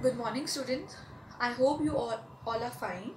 Good morning students. I hope you all, all are fine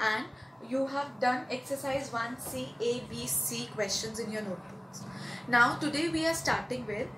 and you have done exercise 1C, A, B, C questions in your notebooks. Now today we are starting with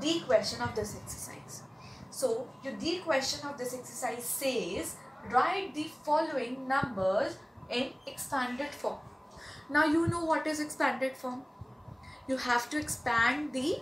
D question of this exercise. So D question of this exercise says write the following numbers in expanded form. Now you know what is expanded form. You have to expand the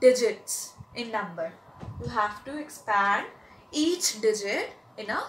digits in number. You have to expand each digit in a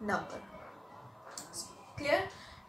number. Clear?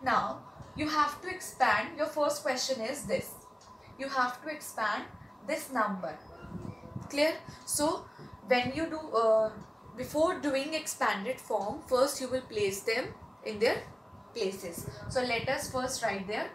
Now you have to expand. Your first question is this. You have to expand this number. Clear? So when you do uh, before doing expanded form, first you will place them in their places. So let us first write their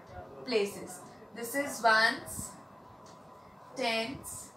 places. This is ones, tens,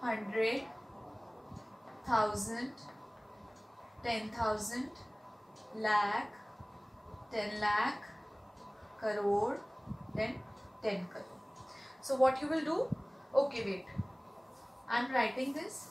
hundred, thousand, ten thousand lakh ten lakh crore then ten crore so what you will do okay wait I am writing this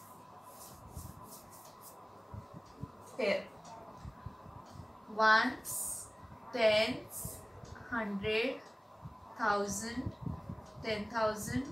one ten hundred thousand ten thousand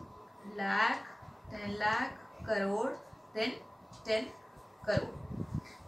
lakh ten lakh crore then ten crore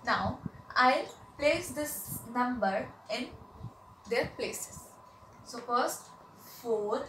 Now I'll place this number in their places. So first 4,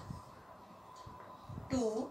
2,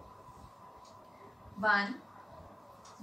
1,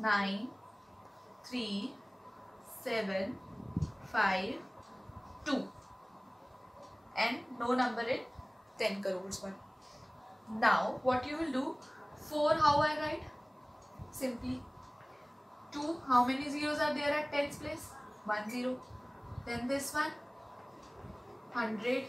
9, 3, 7, 5, 2 and no number in 10 crores one. Now what you will do 4 how I write? Simply 2 how many zeros are there at tens place? 1 0 then this one. 100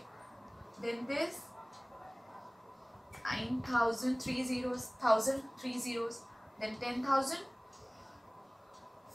then this. 9000 3 zeros. 1000 3 zeros. Then 10000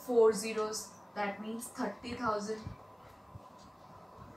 4 zeros. That means 30000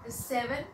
this 7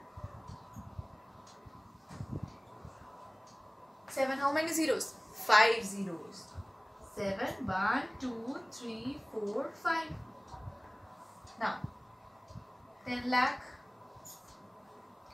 7 how many zeros? 5 zeros 7 1 2 3 4 5 now 10 lakh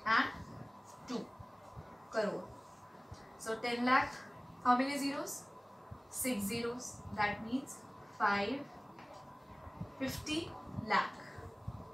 and 2 crore. So 10 lakh, how many zeros? 6 zeros. That means 5, 50 lakh.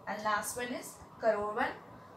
And last one is crore 1.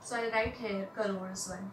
So I'll write here crores 1.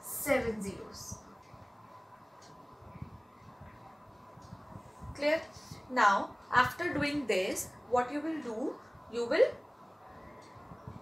7 zeros. Clear? Now after doing this, what you will do? You will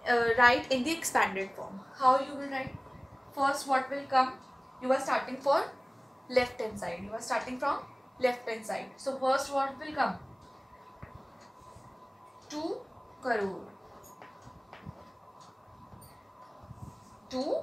uh, write in the expanded form. How you will write? First what will come? You are starting for left hand side. You are starting from left hand side. So first what will come? 2 crore. 2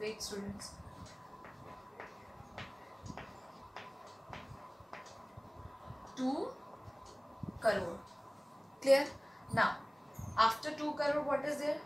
Wait students. Two crore. Clear? Now, after 2 crore, what is there?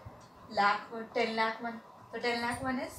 Lakh one, 10 lakh one. So 10 lakh one is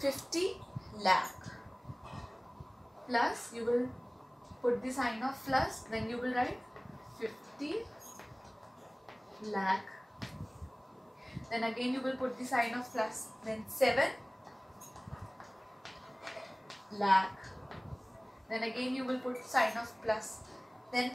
50 lakh. Plus, you will put the sign of plus, then you will write 50 lakh. Then again you will put the sign of plus, then 7 lakh. Then again you will put sign of plus. Then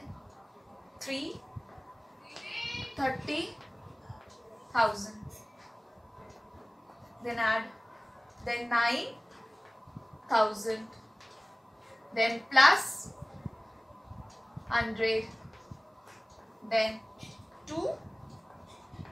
3 30 thousand. Then add then 9 thousand. Then plus 100 then 2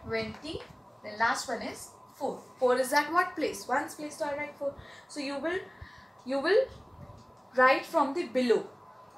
20 then last one is 4 4 is at what place? One's place so i write 4 so you will you will write from the below.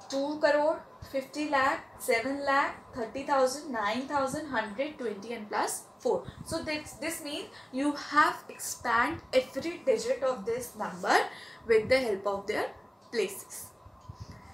2 crore 50 lakh, 7 lakh, 30,000, 9,000, 120 and plus 4. So this, this means you have expand every digit of this number with the help of their places.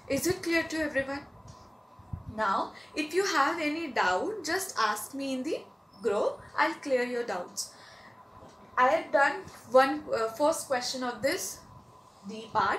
Is it clear to everyone? Now, if you have any doubt, just ask me in the group. I'll clear your doubts. I have done one uh, first question of this D part.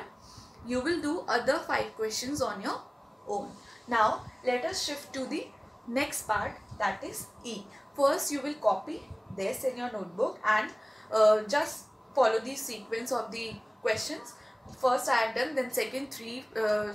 You will do other five questions on your own. Now let us shift to the next part that is E. First you will copy this in your notebook and uh, just follow the sequence of the questions. First I have done then second three uh,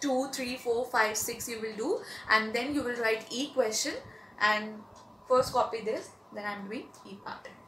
2, 3, 4, 5, 6 you will do and then you will write E question and first copy this then I am doing E pattern.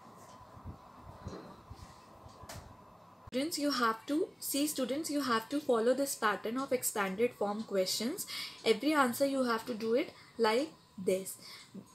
Students, you have to see students, you have to follow this pattern of expanded form questions. Every answer you have to do it like this.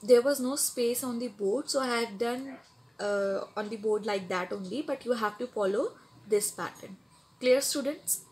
There was no space on the board, so I have done uh, on the board like that only, but you have to follow this pattern. Clear students?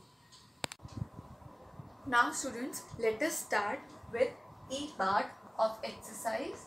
Now students, let us start with E part of exercise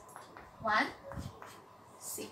1C.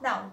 Now,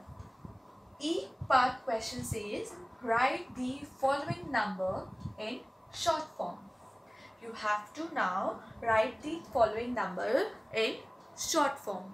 E part question says, write the following number in short form. You have to now write the following number in short form.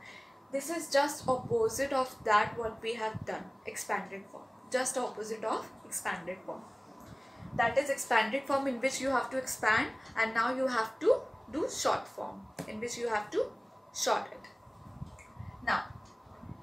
This is just opposite of that what we have done, expanded form. Just opposite of expanded form that is expanded form in which you have to expand and now you have to do short form in which you have to short it. Now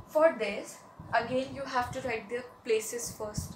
for this again you have to write the places first.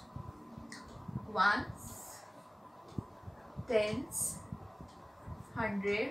Ones, tens, hundred,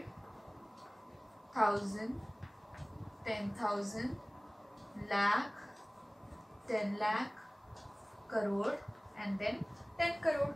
thousand, ten thousand, lakh, ten lakh, crore and then 10 crore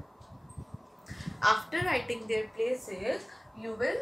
after writing their places you will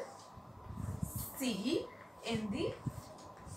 see in the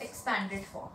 expanded form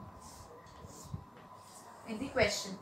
in the question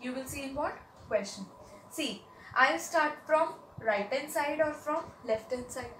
you will see in what question see i'll start from right hand side or from left hand side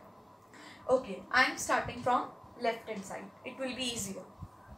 okay i'm starting from left hand side it will be easier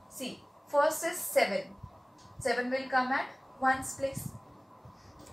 see first is 7 7 will come at ones place.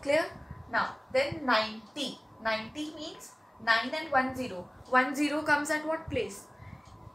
Clear? Now, then 90. 90 means 9 and 1 0. 1 0 comes at what place?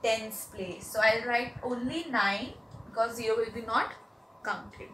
Tens place. So, I'll write only 9 because 0 will be not counted.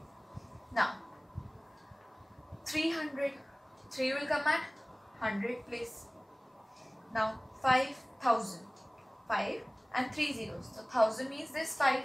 Now, 300. 3 will come at 100 place. Now, 5000. 5 and 3 zeros. So, 1000 means this 5.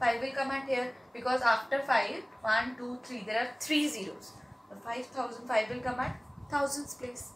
5 will come at here because after 5, 1, 2, 3, there are 3 zeros. The 5005 will come at thousands place.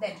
Then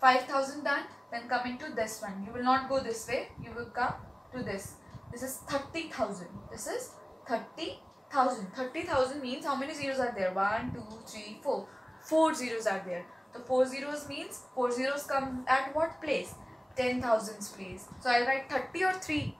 5000 done, then coming to this one. You will not go this way, you will come to this. This is 30,000. This is 30,000. 30,000 means how many zeros are there? 1, 2, 3, 4. 4 zeros are there. The 4 zeros means 4 zeros come at what place? 10,000's place. So I'll write 30 or 3.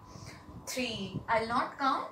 3. I'll not count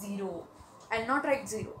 0. I'll not write 0.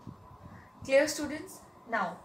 Clear students? Now,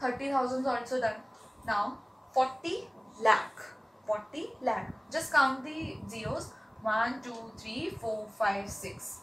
30,000 is also done. Now, 40 lakh. 40 lakh. Just count the zeros. 1, 2, 3, 4, 5, 6.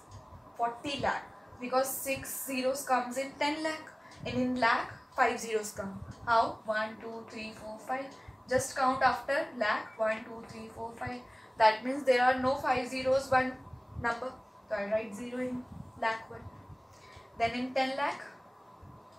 40 lakh. Because 6 zeros comes in 10 lakh. And in lakh, 5 zeros come. How? 1, 2, 3, 4, 5. Just count after lakh. 1, 2, 3, 4, 5. That means there are no 5 zeros, one number. So I write 0 in lakh 1. Then in 10 lakh,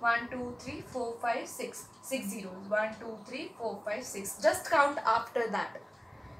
1, 2, 3, 4, 5, 6. 6 zeros. 1, 2, 3, 4, 5, 6. Just count after that.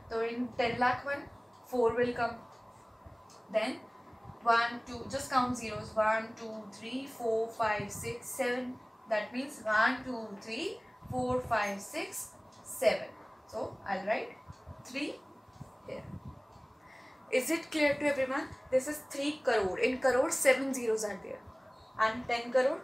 So in 10 lakh 1, 4 will come. Then 1, 2, just count zeros. 1, 2, 3, 4, 5, 6, 7. That means 1, 2, 3, 4, 5, 6, 7. So I'll write 3 here. Is it clear to everyone? This is 3 crore. In crore, 7 zeros are there. And 10 crore,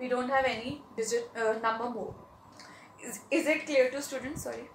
we don't have any digit uh, number more. Is, is it clear to students? Sorry.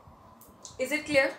Is it clear?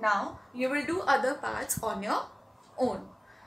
Now, you will do other parts on your own.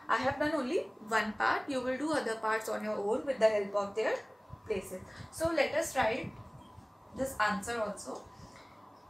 I have done only one part. You will do other parts on your own with the help of their places. So, let us write this answer also.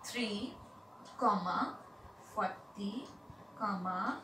3 comma 40 comma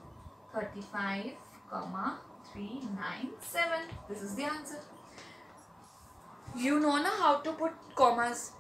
35 comma 397 this is the answer you know now how to put commas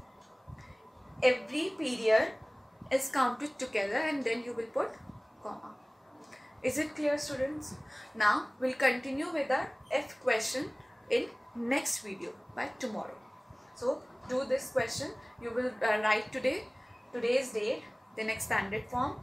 every period is counted together and then you will put comma is it clear students now we'll continue with our f question in next video by tomorrow. So do this question. You will uh, write today, today's date, then expanded form,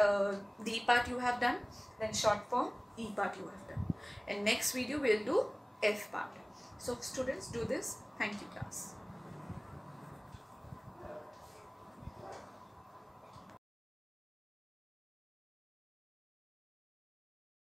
uh, D part you have done, then short form, E part you have done. And next video we'll do F part. So students do this. Thank you class.